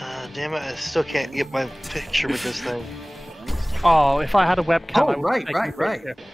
Uh, damn it! I still can't get my picture with this thing. Oh, if I had a webcam, Oh, I would right, take right, right. picture.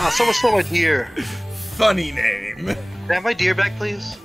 Ah, someone stole my deer. Funny name. Can I have my deer back, please?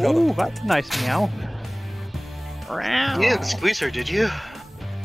Ooh, that's a nice meow. You didn't squeeze her, did you?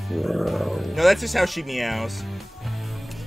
No, that's just how she meows.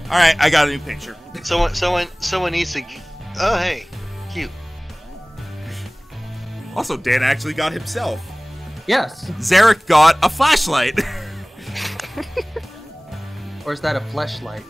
All right, I got a new picture. Someone, someone, someone needs to. Oh, hey, cute. Also, Dan actually got himself. Yes. Zarek got a flashlight. Or is that a fleshlight?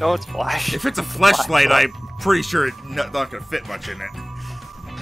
No, it's flash. if it's a flashlight, I'm pretty sure it's not, not gonna fit much in it.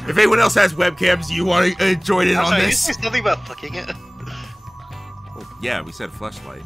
If anyone else has webcams, you want to uh, join in I'm on sorry, this? said something about fucking it. Oh, yeah, we said flashlight.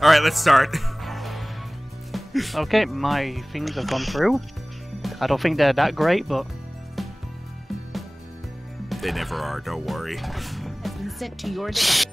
All right, let's start. Okay, my things have gone through. I don't think they're that great, but They never are. Don't worry. has been sent to your device.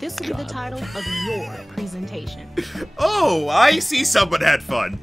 This will be the title of your presentation. Oh, I see. Someone had fun.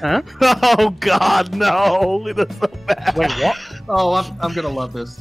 huh? Oh God, no! That's so bad. Wait, what? Oh, I'm, I'm gonna love this.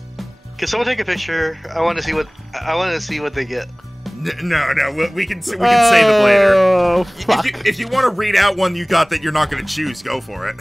Can someone take a picture? I want to see what I want to see what they get. N- no, no, we, we can we can save it later. Oh, If you, if you want to read out one you got that you're not going to choose, go for it.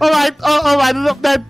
All right, all right. Look, then,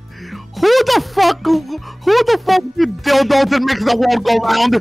who the fuck? Who, who the fuck did dildos that makes the world go round?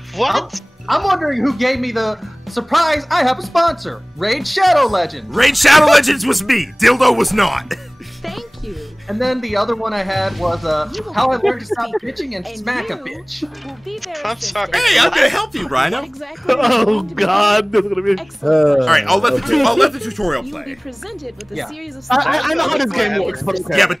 What? I'm wondering who gave me the surprise. I have a sponsor, Raid Shadow Legends. Raid Shadow Legends was me. Dildo was not. Thank you. And then the other one I had was uh, how I learned to stop bitching and, and smack a bitch. Will be there. I'm sorry. Hey, I'm going to help you, What Rhino. exactly Oh going to be God, this is gonna be. doing? Excellent. All right, I'll let the Okay. tu- I'll let the tutorial You will be play. presented with a Yeah. series of I, I, I know how this game slides. works, but okay. Yeah, but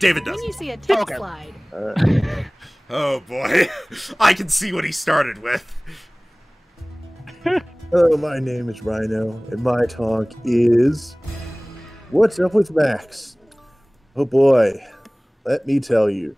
David does. When does. you see a text Okay. slide, Oh boy, I can see what he started with. Hello, my name is Rhino, and my talk is What's Up with Max? Oh boy, let me tell you.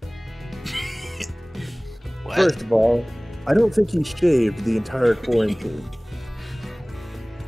First of all, I don't think he shaved the entire quarantine.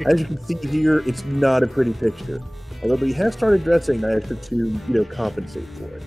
As you can see here, it's not a pretty picture. Although he has started dressing nicer to, you know, compensate for it.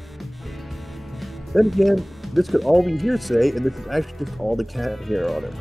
Then again, this could all be hearsay, and this is actually just all the cat hair on him.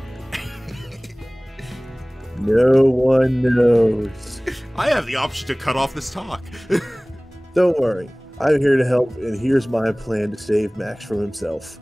No one knows. I have the option to cut off this talk. Don't worry, I'm here to help, and here's my plan to save Max from himself.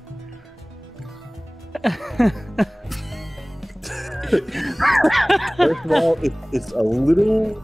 First of all, it, it's a little,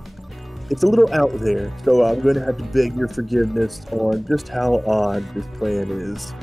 it's a little out there, so I'm going to have to beg your forgiveness on just how odd this plan is.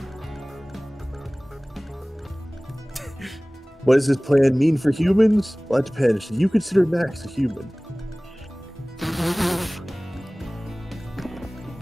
What does this plan mean for humans? Well, that depends. Do you consider Max a human?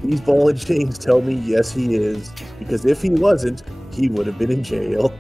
These ball and chains tell me yes, he is. Because if he wasn't, he would have been in jail.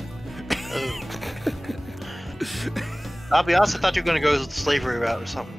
I'll be honest. I thought you were gonna go the slavery route or something.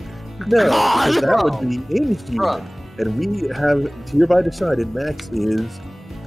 No, God! because that would be inhuman. Bruh. And we have hereby decided Max is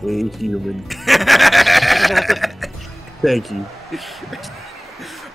a human. Thank you.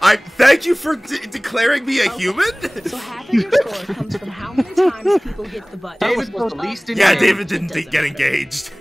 I thank you for de- declaring me a Okay. human. so half of your score comes from how many times people hit the button. David was the least Yeah, engaged. David didn't d- get engaged.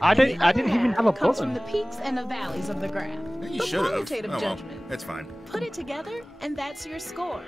I didn't. I didn't even have a comes from the peaks and the valleys of the graph. You should have. Oh, well, judgment. that's fine. Put it together, and that's your score.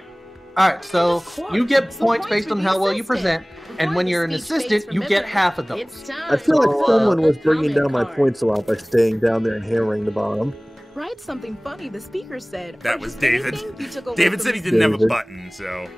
All right, so you get So points points based on how well you present, and when you're an assistant, you get half of those. It's time I feel like someone was bringing down my points a lot by staying down there and hammering the bottom. Write something funny. The speaker said. That was David. anything you took away David said he didn't have a button, so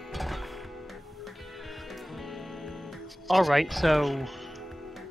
All right, so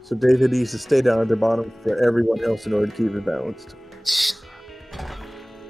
So David needs to stay down at the bottom for everyone else in order to keep it balanced.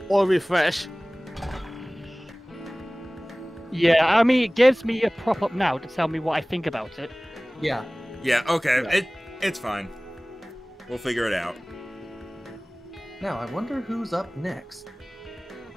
Or refresh. yeah, I mean, it gives me a prop up now to tell me what I think about it. Yeah. yeah, okay, Yeah. it it's fine. We'll figure it out. Now I wonder who's up next.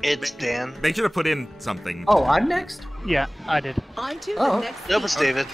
It's Dan. Make sure to put in something. Oh, I'm next. Yeah, I did. On to Oh. the next. Nope, it's. David.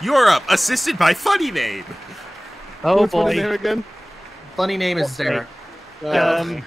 You're up, assisted by Funny Name. Oh What's my name again? Funny name is Okay. Sarah. Um,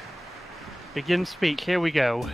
begin speak. Here we go.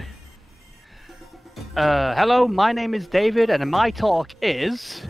Uh, hello, my name is David, and my talk is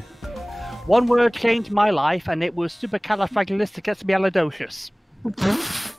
One word changed my life, and it was supercalifragilisticexpialidocious.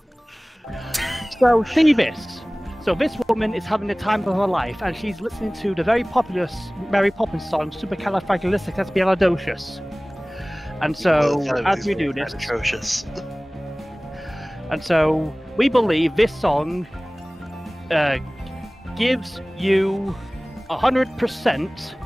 so see this. So this woman is having the time of her life, and she's listening to the very popular Mary Poppins song "Supercalifragilisticexpialidocious." And so, Well, as we do this, atrocious. and so we believe this song uh, gives you hundred percent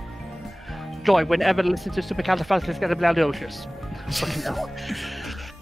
joy whenever listening to Supercalifragilisticexpialidocious. Fucking hell.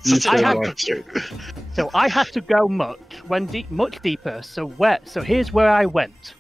Such I a have- monster. So I had to go much, went deep, much deeper. So where? So here's where I went.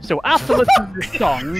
So after listening to the song,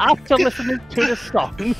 after listening to the song,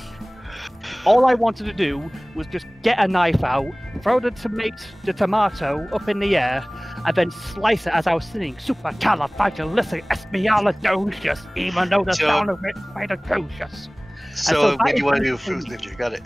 all I wanted to do was just get a knife out, throw the tomato, the tomato up in the air, and then slice it as I was singing supercalifragilisticexpialidocious, even though the Joe. sound of it quite atrocious. So, so you want to do Fruit. Ninja, got it.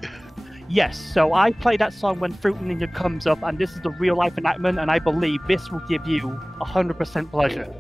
Yes, so I play that song when Fruit Ninja comes up, and this is the real life enactment, and I believe this will give you 100% pleasure.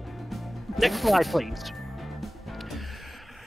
Next slide, please.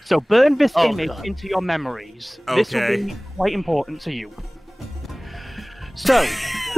So burn this Oh, image God. into your memories. This will be quite important to you. So,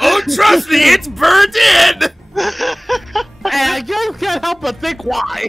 Oh, trust me, it's burned in. And I just can't help but think why.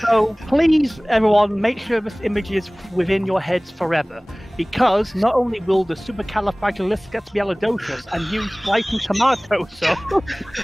So please, everyone, make sure this image is within your heads forever, because not only will the supercalifragilisticexpialidocious and you slicing tomatoes, so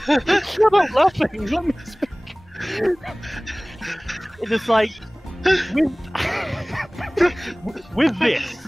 shut up laughing. Let me speak. It is like with with this,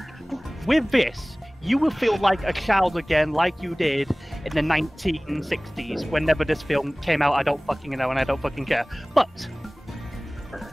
with this, you will feel like a child again, like you did in the 1960s. Whenever this film came out, I don't fucking know, and I don't fucking care. But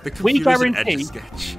The We guarantee- etch-a-sketch.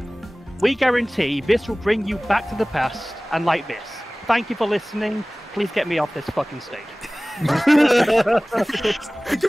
we guarantee this will bring you back to the past and like this. Thank you for listening. Please get me off this fucking stage. Did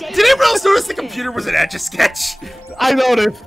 anyone else notice the computer was an etch-a-sketch? I noticed.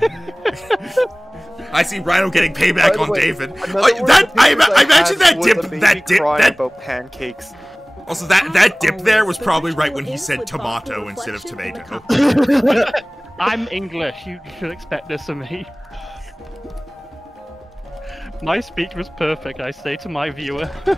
I see Rhino getting payback on way, David. another Oh, one that of the I, I imagine that dip, that dip, that about pancakes. also that that dip there was probably right when he said ends with thoughtful tomato instead of reflection tomato. I'm English. You should expect this of me. My speech was perfect, I say to my viewer.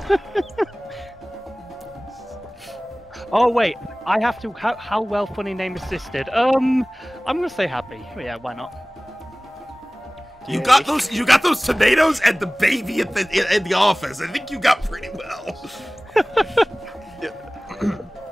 oh wait, I have to. How, how well funny name assisted? Um, I'm gonna say happy. Yeah, why not? You got those. You got those tomatoes and the baby at the in, in the office. I think you got pretty well.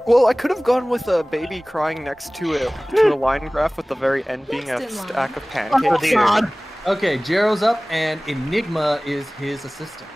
Well, I could have gone with a baby crying next to it, to a line graph with the very end being a stack of Oh, pancakes. God. Okay, Jero's up, and Enigma is his assistant.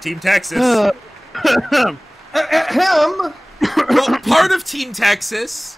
Team Texas. Ahem. well, part of Team Texas.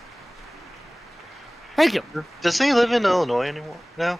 Thank you. Does he live in Illinois anymore? No.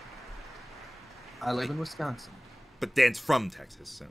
I live in Wisconsin. But Dan's from Texas, so.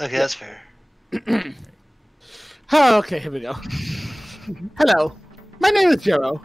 Okay, that's fair. Oh, okay, here we go. Hello, my name is Jero,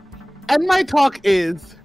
and my talk is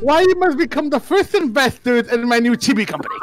why you must become the first investors in my new chibi company.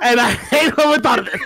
and I hate I thought of it.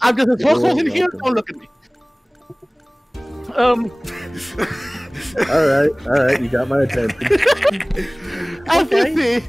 I'm just a spokesperson here, don't look at me. Um, All right, all right, you got my attention. As you see,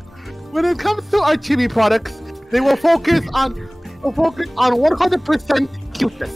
when it comes to our chibi products, they will focus on will focus on 100% cuteness,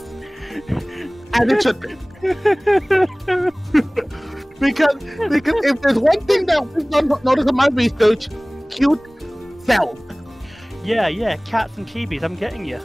and it should be. because because if there's one thing that we've done notice in my research, cute sells. yeah, yeah, cats and chibis. I'm getting you.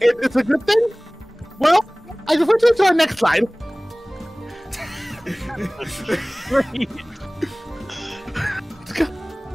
It, it's a good thing. Well, I refer to, to our next slide.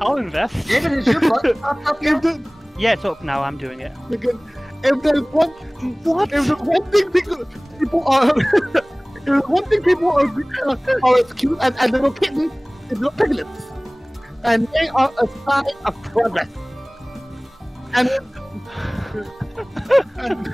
I'll invest. David, has your up yet? the, Yeah, oh, it's up now. I'm doing it. because if there's one what if there's one thing people, people are if there's one thing people are, are as oh, cute as, as little kittens is little piglets and they are a sign of progress and and,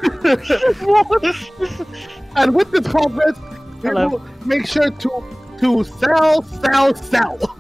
and with this progress we will make sure to to sell sell sell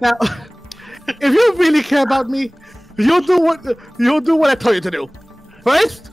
now if you really care about me, you'll do what you'll do what I tell you to do. First,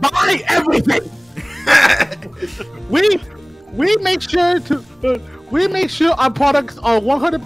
buy everything. we we make sure to uh, we make sure our products are 100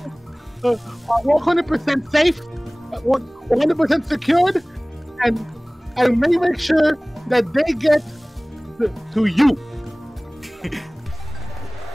uh, are 100% safe, uh, 100% secured, and and we make sure that they get to, to you.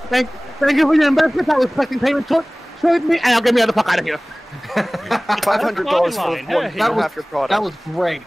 thank thank you for your investment. I was expecting payment toward, toward me, and I'll get me out the fuck out of here. Five hundred dollars for Fine, one hey. that was- half your product. That was great.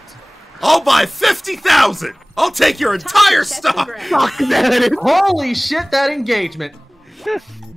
I'll buy 50,000! I'll take your entire Check stock! Fuck that. Holy shit, that engagement.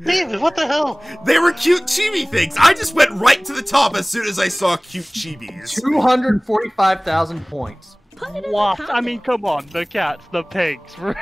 David, what the hell? They were cute chibi things. I just went right to the top as soon as I saw cute chibis. 245,000 points. Put What? I mean, come on, the cats, the pigs, really.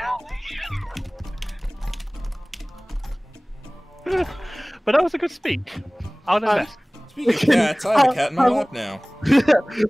but that was a good speak. I'll invest. Speaking of cats, I have a cat in my lap now.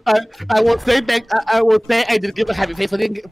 I, I will say thank I, I will say I did give a happy face for, the,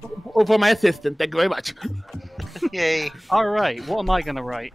for my assistant. Thank you very much. Yay. All right, what am I gonna write?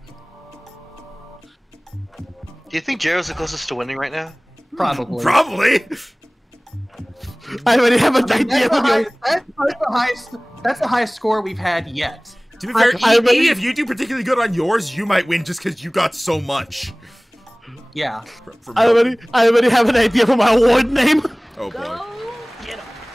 Do you think Jero's the closest to winning right now? Probably. Probably. I already have an idea. That's the, of high, your- that's, that's the highest. That's the highest score we've had yet. To be fair, I- I really- if you do particularly good on yours, you might win just because you got so much. Yeah. From- from- I already I already have an idea for my award name. Oh boy. Go.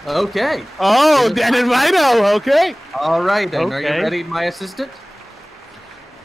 Okay. Oh, Dan and Rhino. Okay. All right then. Are you ready, my assistant?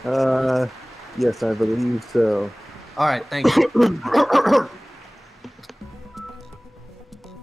Uh, yes, I believe so. All right. Thank you.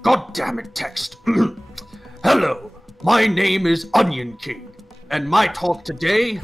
God damn it, text. Hello. My name is Onion King, and my talk today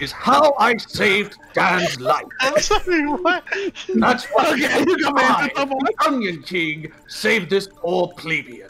is how I saved Dan's life. I'm sorry, what? That's what Okay, I, the Onion King, saved this poor plebeian.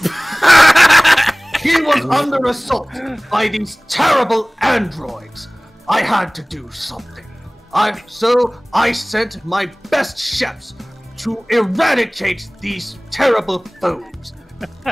he was under assault by these terrible androids. I had to do something. I so I sent my best chefs to eradicate these terrible foes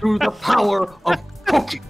through the power of cooking.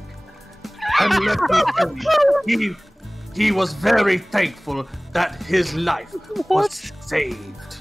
And let me tell you, he, he was very thankful that his life was saved.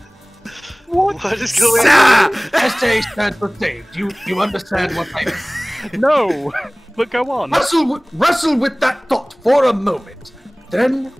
What? What is going on? SA stands for saved. You you understand what I mean? No, but go on. Wrestle with, wrestle with that thought for a moment. Then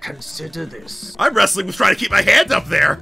consider this. I'm wrestling with trying to keep my hand up there.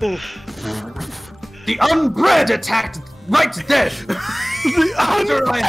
The unbread attacked right then. after I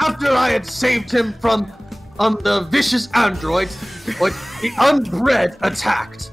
after I had saved him from um the vicious androids, but the unbread attacked.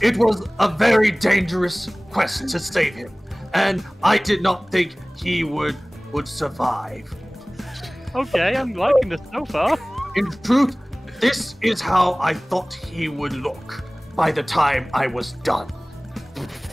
It was a very dangerous quest to save him, and I did not think he would would survive. Okay, I'm liking this so far. In truth, this is how I thought he would look by the time I was done.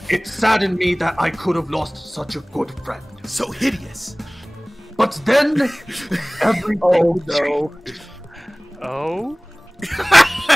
It saddened me that I could have lost such a good friend. So hideous. But then, everything Oh no. changed. Oh,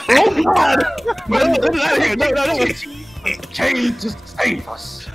Oh God! When No, no, no, no, no, no. came to save us.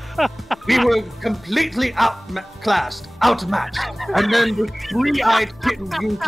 We were completely outclassed, outmatched, and then the three-eyed kitten used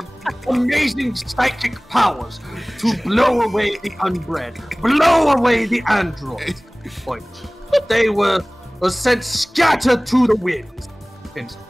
amazing psychic powers to blow away the unbread, blow away the androids. They were, were sent scattered to the winds,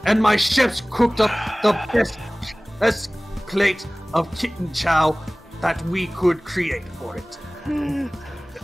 and, my chefs cooked up the best, best plate of kitten chow that we could create for it.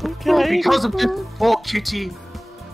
okay. Because of this poor kitty,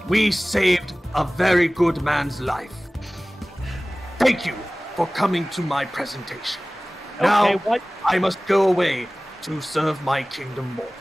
we saved a very good man's life. Thank you for coming to my presentation. Now, Okay? I must go away to serve my kingdom more.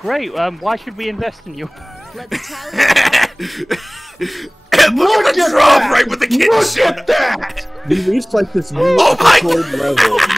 Great. Um, why should we invest in you? Let the tally And look, at the at drop that! right with the kid Look shit. at that! We reached like this new Oh my record level.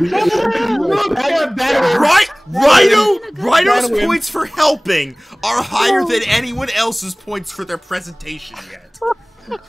We- Look at that! Right, Rhino, Rhino's points for helping are higher than anyone else's points for their presentation yet.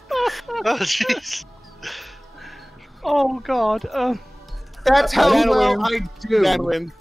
Oh, jeez. Oh God. Um, That's how well. I do. Dan wins.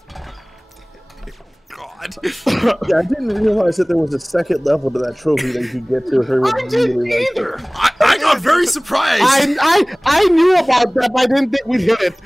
God. yeah, I didn't realize that there was a second level to that trophy that you could get to. Her I didn't really like- either. I, I got very surprised. I, I I knew about that, but I didn't think we'd hit it.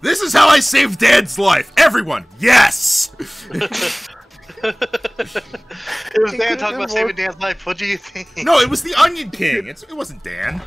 This is how I saved Dad's life. Everyone, yes. It was Dan talking about saving Dan's life. What do you think? No, it was the Onion King. It's, it wasn't Dan.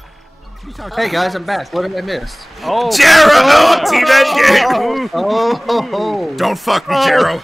Hey guys, I'm back. What did I miss? Oh, Jero! Team Endgame! Oh, ho, ho. Don't fuck me, Jero.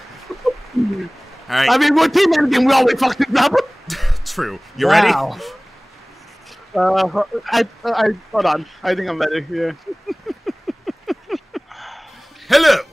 I mean, we're team ending. We always fuck things up. true. You ready? Wow. Uh, I, I, hold on. I think I'm ready. Yeah. Hello!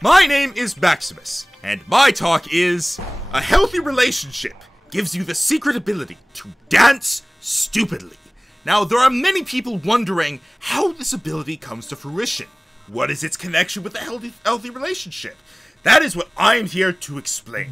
My name is Maximus, and my talk is A healthy relationship gives you the secret ability to dance stupidly. Now, there are many people wondering how this ability comes to fruition. What is its connection with a healthy, healthy relationship? That is what I am here to explain.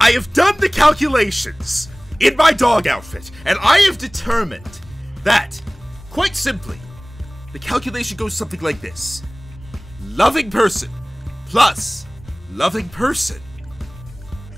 I have done the calculations in my dog outfit, and I have determined that, quite simply, the calculation goes something like this. Loving person plus loving person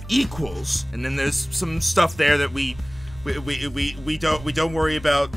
equals and then there's some stuff there that we we, we, we, we don't we don't worry about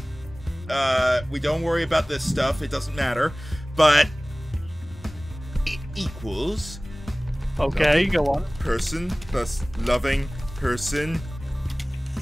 uh we don't worry about this stuff. It doesn't matter. But equals okay, go on. person plus loving person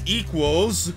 equals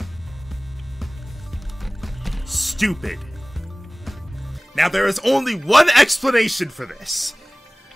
stupid. Now there is only one explanation for this.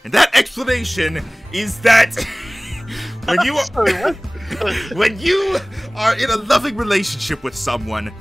And that explanation is that when you are when you are in a loving relationship with someone,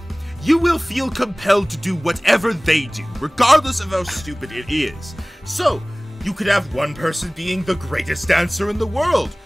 you will feel compelled to do whatever they do, regardless of how stupid it is. So, you could have one person being the greatest dancer in the world,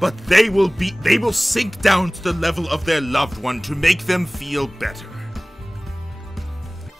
but they will be they will sink down to the level of their loved one to make them feel better.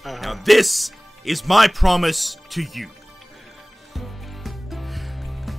Uh-huh. Now this is my promise to you.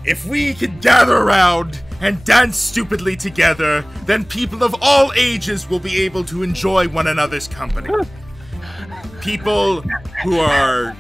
If we can gather around and dance stupidly together, then people of all ages will be able to enjoy one another's company. People who are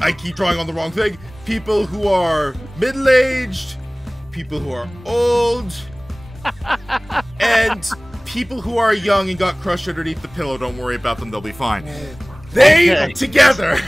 I keep drawing on the wrong thing. People who are middle-aged, people who are old, and people who are young and got crushed underneath the pillow. Don't worry about them; they'll be fine. They Okay. together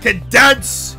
can dance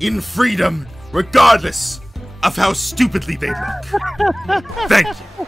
in freedom, regardless of how stupidly they look. Thank you.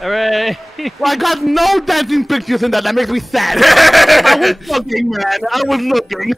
Hooray! Well, I got no dancing pictures in that. That makes me sad. I was looking, man. I was looking.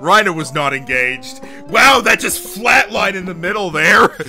Rhino was not engaged. Wow, that just flatlined in the middle there.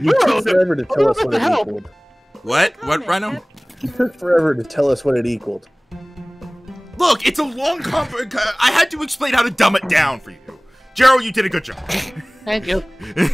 You took forever to tell us what it equaled. what? What, Rhino? You took forever to tell us what it equaled. Look, it's a long comp. I had to explain how to dumb it down for you. Gerald, you did a good job. Thank you.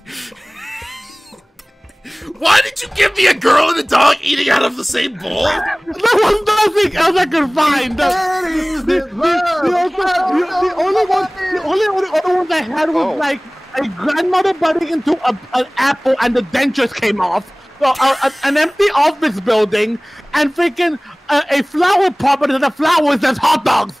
Why did you give me a girl and a dog eating out of the same bowl? There was nothing else I could find. The, the, the, the, also- the- the only one, the only other, other ones I had was Oh. like a grandmother biting into a, an apple and the dentures came off. So, uh, a- an empty office building and freaking uh, a flower pot, but the flowers that's hot dogs.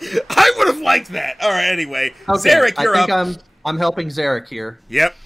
I would have liked that. All right, anyway. Okay, Zarek, you're I think up. I'm I'm helping Zarek here. Yep.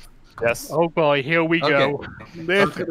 Yes. Oh boy, here we go. Okay. This Okay.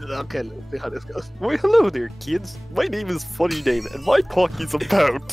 Okay, let's see how this goes. Why, hello there, kids. My name is Funny Name, and my talk is about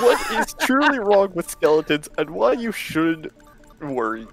what is truly wrong with skeletons and why you shouldn't worry.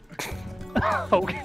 okay.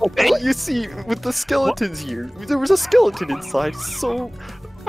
Well, you see, with the skeletons here, there was a skeleton inside, so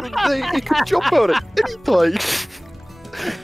they, it could jump out at any time.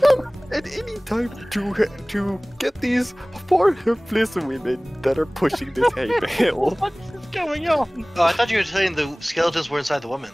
Um, at any time to to get these four helpless women that are pushing this hay bale. What is going on? Oh, I thought you were saying the skeletons were inside the woman.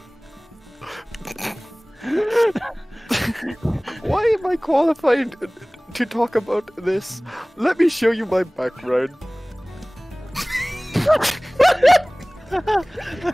Why am I qualified to talk about this? Let me show you my background.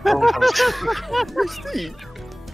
oh, You see,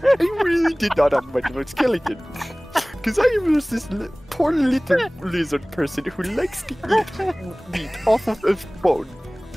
I really did not have much of a skeleton. Because I was this li- poor little lizard person who likes to eat meat off of a bone.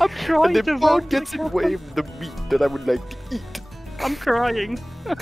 I'm And the to bone gets in the way of the meat that I would like to eat. I'm crying.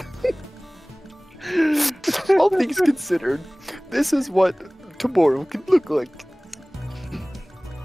All things considered, this is what tomorrow can look like.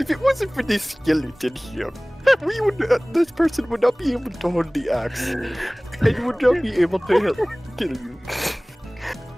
if it wasn't for this skeleton here, we would uh, this person would not be able to hold the axe and would not be able to help kill you.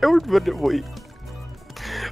I would run away.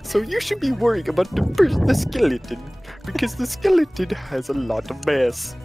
So you should be worrying about the pers- the skeleton because the skeleton has a lot of mass.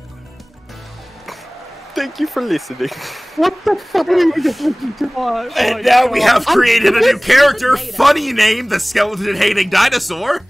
Thank you for listening. What the fuck are you just listening to? Oh, And my now we have created a new character, funny name, the skeleton hating dinosaur.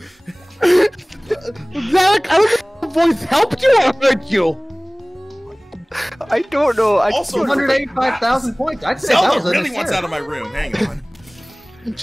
Zach, I don't think the voice helped you or hurt you. I don't know. I Also, can't- 285,000 points. I'd say that Zelda was really wants out of my room. Hang on.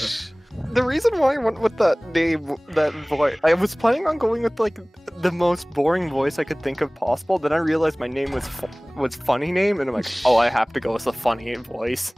the reason why I went with that name, that voice, I was planning on going with like the most boring voice I could think of possible. Then I realized my name was fu- was funny name, and I'm like, oh, I have to go with the funny voice.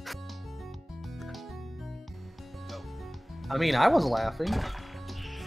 I mean, I was laughing.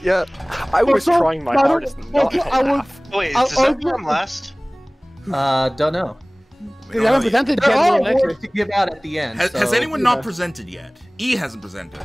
Yeah, I was Also, trying my I don't- hardest not to I was- laugh. Wait, I'll- does that I'll- come last? Uh, don't know. We don't haven't know presented yet. are awards to give out at the end. Has, has anyone yeah. not presented yet? E hasn't presented.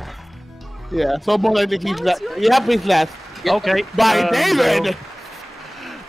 Yeah, so more likely he's Now last. it's your Yeah, he's last. Okay. By um, David.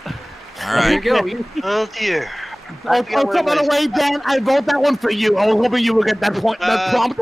All right, There you go. You- Oh dear. Oh, oh, so by the way, Dan, I vote that one for you. I was hoping you would get that point, that Uh, prompt.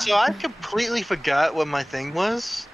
So I completely forgot what my thing was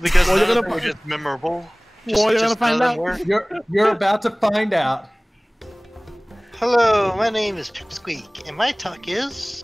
because well, you're gonna them were fi- just memorable. Just, Well, you're gonna find out. them. You're you're about to find out. Hello, my name is Pipsqueak, and my talk is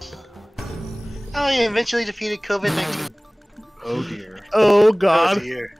how I eventually defeated COVID-19. Oh dear. Oh god. Oh God. dear.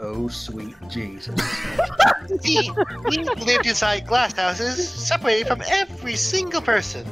Oh sweet Jesus. See, we lived inside glass houses, separated from every single person.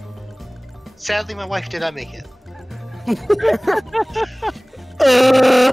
Sadly, my wife did not make it. Uh,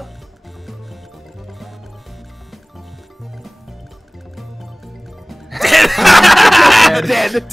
dead.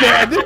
dead.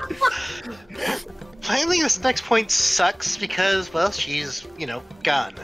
Finally, this next point sucks because, well, she's, you know, gone.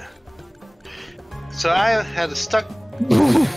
So I had to stuck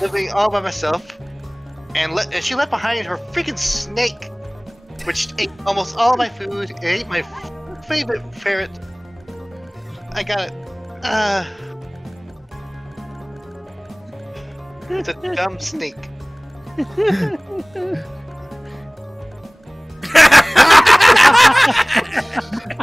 living all by myself, and, let, and she left behind her freaking snake, which ate almost all my food. It ate my favorite ferret. I got it. Uh, it's a dumb snake.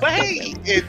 But hey, it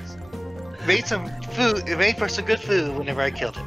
made some food. It made for some good food whenever I killed it.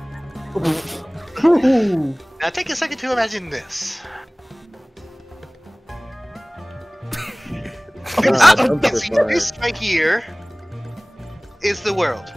Now take a second to imagine this. Uh, I'm You see, fired. this right here is the world.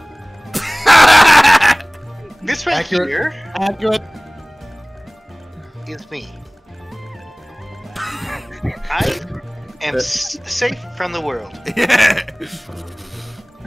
this right Accurate. here Accurate. is me. I am s- safe from the world. Yeah.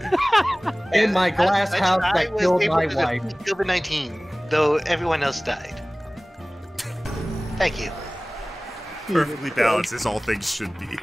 In my glass I- I- house I that was killed able my to wife. COVID-19, though everyone else died. Thank you. Perfectly balanced as all things should be.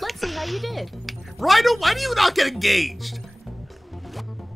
Let's see how you did. Rhino, why do you not get engaged?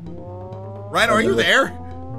Rhino, are you there?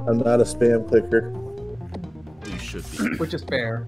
I'm not a spam clicker. You should be. Which is fair.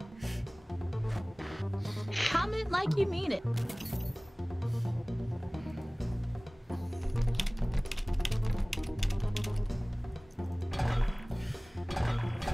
Comment like you mean it.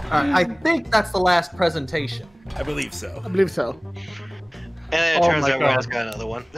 Alright, I think that's the last presentation. I believe so. I believe so. And then it Oh turns my out Ryan's God. got another one.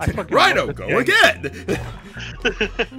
I fucking Rhino, go game. again!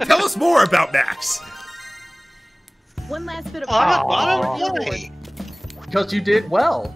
Tell us more about Max. One last bit of Oh, I'm at Aw. bottom? award. Why? Because you did well.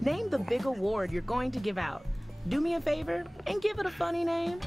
Name the big award you're going to give out. Do me a favor and give it a funny name.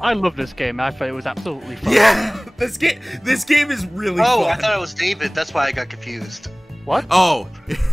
I love this game. I thought it was absolutely fun. Yeah, this game. This game is really Oh, I thought it was David. That's why I got confused. What? Oh,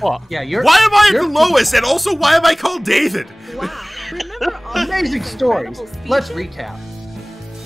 What? Yeah, you're why am I the you're- lowest? And also, why am I called David? Wow. Remember amazing stories. Let's recap.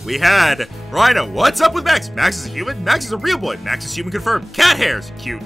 We had Rhino. What's up with Max? Max is a human. Max is a real boy. Max is human confirmed. Cat hairs, cute.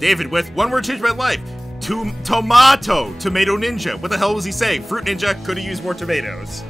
David with one word changed my life. To- tomato, tomato ninja. What the hell was he saying? Fruit ninja could have used more tomatoes.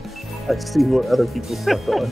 I see what other people suck on.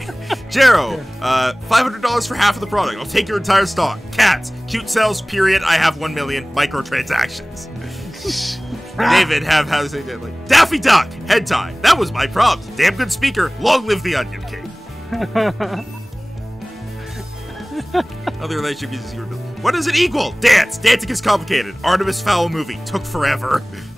Jero, uh, $500 for half of the product. I'll take your entire stock. Cats, cute sells, period. I have 1 million microtransactions. David, have how to say? Like, Daffy Duck, head tie. That was my prompt. Damn good speaker. Long live the Onion King. Other relationship uses your ability. What does it equal? Dance. Dancing is complicated. Artemis Fowl movie took forever.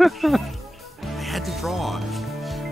I had to draw.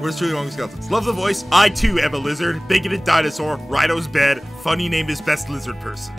What is truly wrong with skeletons? Love the voice. I too am a lizard. Bigoted dinosaur. Rhino's bed. Funny name is best lizard person.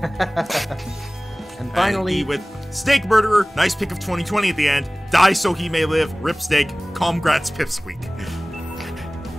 And And finally, E with Snake Murderer. Nice pick of 2020 at the end. Die so he may live. Rip Snake. Calm Grats Pipsqueak.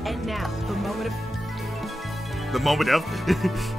And now, the moment of The moment of.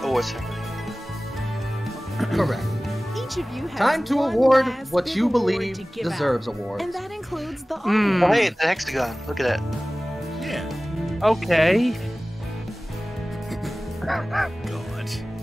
Oh, what's happening? correct. Each of you has Time to one award last what you believe to deserves out. awards. And that includes the Hmm. Oh, honor. hey, the hexagon. Look at that. yeah. Okay. God.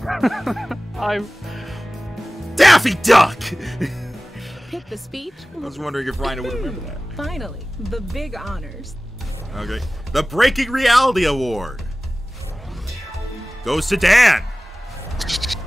I'm Daffy Duck! Pick the speech. I was wondering if Rhino would remember that. Finally, the big honors. Okay. The Breaking Reality Award goes to Dan.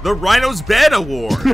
The Rhino's Bed Award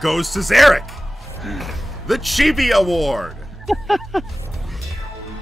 goes to Zarek. The Chibi Award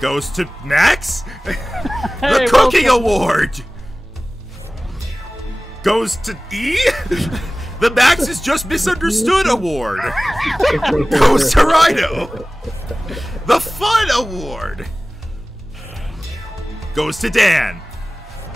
goes to Max. the Hey, Cooking welcome. Award goes to E. The Max is Just Misunderstood Award goes to Rhino. The Fun Award goes to Dan.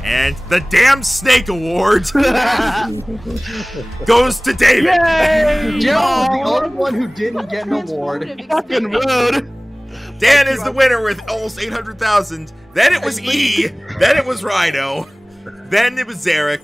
And the Damn Snake Award goes to David. Yay! Gerald was the only one who didn't get an award. Fucking rude. Dan is the winner with almost 800,000. Then it was E. Then it was Rhino. Then it was Zarek.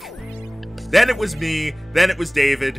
Then it was me. Then it was David.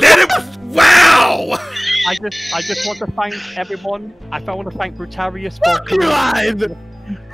Then it was. Wow! I just, I just want to thank everyone. I want to thank Brutarius for Fuck you, lad.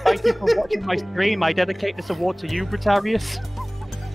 Thank you for watching my stream. I dedicate this award to you, Brutarius.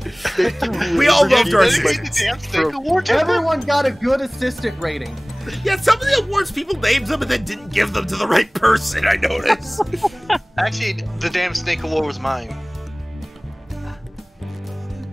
We all loved our Dedicate assistants. the damn snake award to him. Everyone got a good assistant rating. Yeah, some of the awards people named them and then didn't give them to the right person, I noticed. Actually, the damn snake award was mine.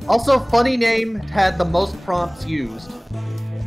Also, funny name had the most prompts used.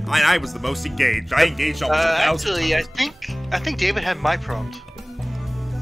I, I was the most engaged. I engaged almost a Uh, thousand. actually, I think I think David had my prompt.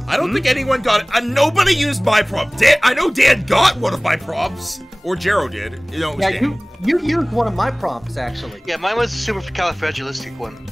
I don't think anyone got it. Uh, nobody used my prompt. Dan, I know Dan got one of my props, Or Jero did. You know, it was Yeah, Dan. you you used one of my prompts actually. Yeah, mine was the supercalifragilistic one.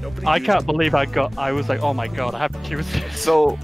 Nobody I can't believe I got. I was like, oh my god, I have to choose this. So,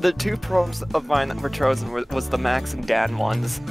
the two prompts of mine that were chosen were, was the Max and Dan ones.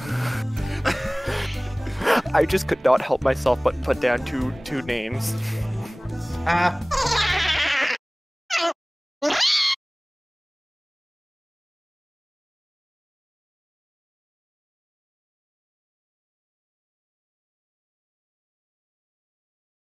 I just could not help myself but put down two two names. Ah,